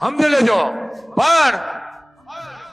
સમજી લેજો. પણ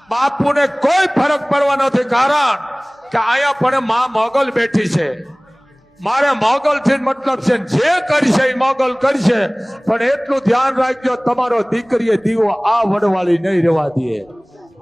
બાપુને કોઈ ફરક પડવા નથી. કારણ કે અહીંયા પણ મા મોગલ બેઠી છે. મારે મોગલ થી મતલબ છે જે કરશે એ મોગલ કરશે. પણ એટલું ધ્યાન રાખજો, તમારો દીકરીએ દીવો આ વડવાળી નહીં રહેવા દે.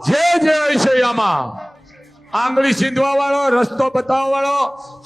જે જે હશે આમાં. આંગળી સીંધવા વાળો રસ્તો બતાવવા વાળો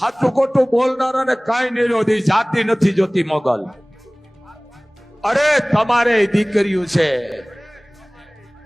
હાથું ખોટું બોલનારાને કાંઈ નહીં રોધી જાતિ નથી જોતી મોગલ. અરે, તમારે દીકરીઓ છે.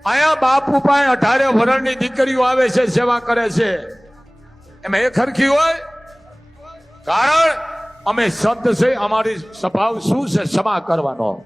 અહીંયા બાપુ પાસે અઢારે વરણની દીકરીઓ આવે છે, સેવા કરે છે. એમાં એ ખરખી હોય? કારણ અમે સંત છે, અમારી સ્વભાવ શું છે? ક્ષમા કરવાનો.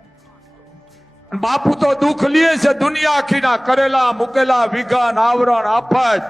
બાપુ તો દુઃખ લે છે, દુનિયા આખીના કરેલા, મૂકેલા, વિઘન, આવરણ, આફત.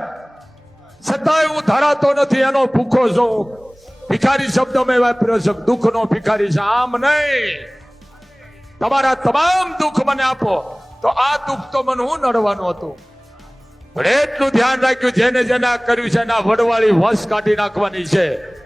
છતાંય હું ધરાતો નથી, એનો ભૂખો છું. ભિખારી શબ્દ મેં વાપર્યો છે, દુઃખનો ભિખારી છે. આમ નહીં. તમારા તમામ દુઃખ મને આપો. તો આ દુઃખ તો મને હું નડવાનું હતું? પણ એટલું ધ્યાન રાખ્યું, જેને જેને કર્યું છે, એના વડવાળી વશ કાઢી નાખવાની છે.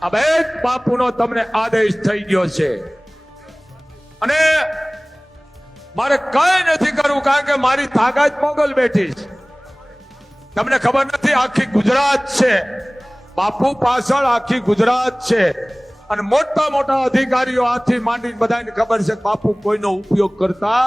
આ બે બાપુનો તમને આદેશ થઈ ગયો છે. અને મારે કઈ નથી કરવું, કારણ કે મારી તાકાત મોગલ બેઠી છે. તમને ખબર નથી, આખી ગુજરાત છે. બાપુ પાછળ આખી ગુજરાત છે. અને મોટા મોટા અધિકારીઓ આથી માંડીને બધાને ખબર છે બાપુ કોઈનો ઉપયોગ કરતા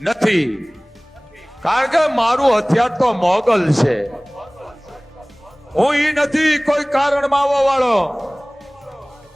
નથી. કારણ કે મારું હથિયાર તો મોગલ છે. હું ઈ નથી, કોઈ કારણમાં આવવા વાળો.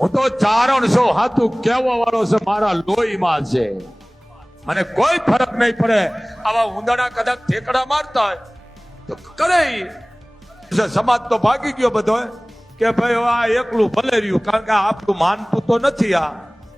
હું તો ચારણ છું હાથું કહેવા વાળો છે, મારા લોહીમાં છે. મને કોઈ ફરક નહીં પડે. આવા ઉંદાણા કદાચ ઠેકડા મારતા હોય તો કરે. સમાજ તો ભાગી ગયો બધો કે ભાઈ, આ એકલું ભલે રહ્યું, કારણ કે આપણું માનતું તો નથી આ.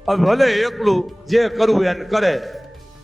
ભલે એકલું જે કરવું એને કરે.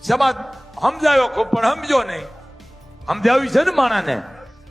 સમાજ સમજાયો ખૂબ પણ સમજો નહીં. સમજાવી છે ને માણાને?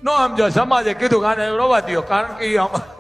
નો સમજો સમાજે કીધું કે આને રવા દ્યો, કારણ કે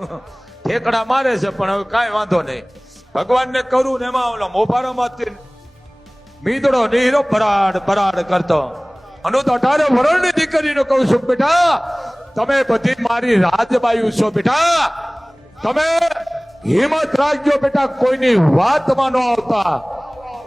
ઠેકડા મારે છે, પણ હવે કાંઈ વાંધો નહીં. ભગવાનને કરું ને એમાં ઓલા મોભારામાંથી મીદડો નીરો બરાડ બરાડ કરતો. અનુ તો અઢારે વરણની દીકરીનો કહું છું બેટા, તમે બધી મારી રાજબાયુ છો બેટા. તમે હિંમત રાખજો બેટા, કોઈની વાતમાં ન આવતા.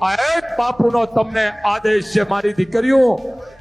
આ એક બાપુનો તમને આદેશ છે, મારી દીકરીઓ.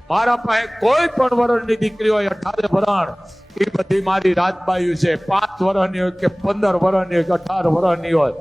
મારા પાસે કોઈ પણ વરણની દીકરી હોય અઢારે વરણ. એ બધી મારી રાજબાયુ છે. પાંચ વરણની હોય કે પંદર વરણની હોય કે અઢાર વરણની હોય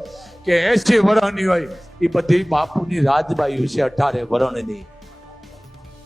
કે એસી વરણની હોય, એ બધી બાપુની રાજબાયુ છે અઢારે વરણની.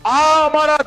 આ અમારા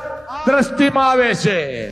દ્રષ્ટિમાં આવે છે.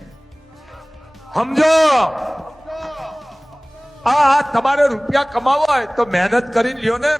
સમજો? આ તમારે રૂપિયા કમાવા હોય તો મહેનત કરી લ્યો ને.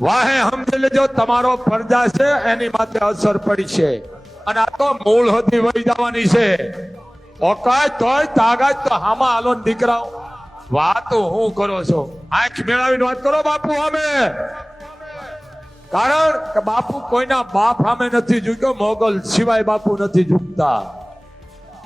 વાહે સમજી લેજો, તમારો ફરજા છે, એની માટે અસર પડી છે. અને આ તો મૂળ હતી વહી જવાની છે. ઓકાય તોય તાકાત તો હામાં હાલો દીકરાઓ. વાત હું કરો છો? આંખ મેળાવીને વાત કરો બાપુ અમે કારણ કે બાપુ કોઈના બાપ સામે નથી ઝૂક્યો, મોગલ સિવાય બાપુ નથી ઝૂકતા.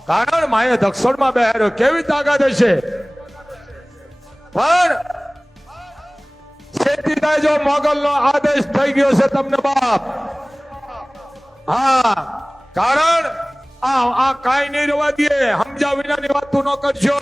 કારણ માએ દક્ષિણમાં બેહાર્યો. કેવી તાકાત હશે? પણ છેતીતા જો મોગલનો આદેશ થઈ ગયો છે તમને બાપ. હા, કારણ આ આ કાઈ નહીં રહેવા દે સમજા વિનાની વાતો ન કરજો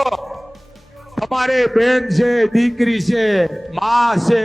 તમારે બેન છે, દીકરી છે, મા છે.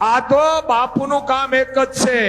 આ તો બાપુનું કામ એક જ છે.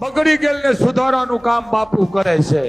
બગડી ગયેલને સુધારવાનું કામ બાપુ કરે છે.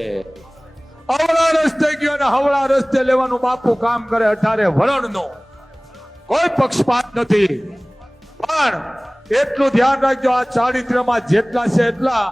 અવળા રસ્તે ગયો અને હવળા રસ્તે લેવાનું બાપુ કામ કરે અઠારે વરણનું કોઈ પક્ષપાત નથી. પણ એટલું ધ્યાન રાખજો, આ ચારિત્રમાં જેટલા છે એટલા.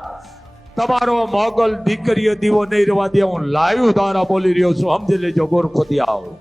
તમારો મોગલ દીકરીઓ દીવો નહીં રહેવા દે, હું લાઈવ દ્વારા બોલી રહ્યો છું. સમજી લેજો, ગોરખોથી આવો.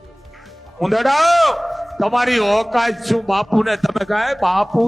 ઉંદડાઓ તમારી ઓકાત શું બાપુને. તમે કહે બાપુ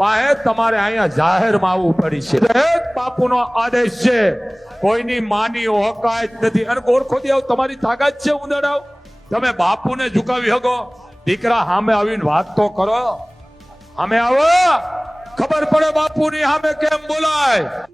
પાસે તમારે અહીંયા જાહેરમાં આવવું પડી છે. દરેક બાપુનો આદેશ છે. કોઈની માની હકાયત નથી. અને ગોરખોથી આવ તમારી તાકાત છે ઉંદડાઓ તમે બાપુને ઝુકાવી શકો દીકરા સામે આવીને વાત તો કરો. સામે આવો. ખબર પડે બાપુની સામે કેમ બોલાય.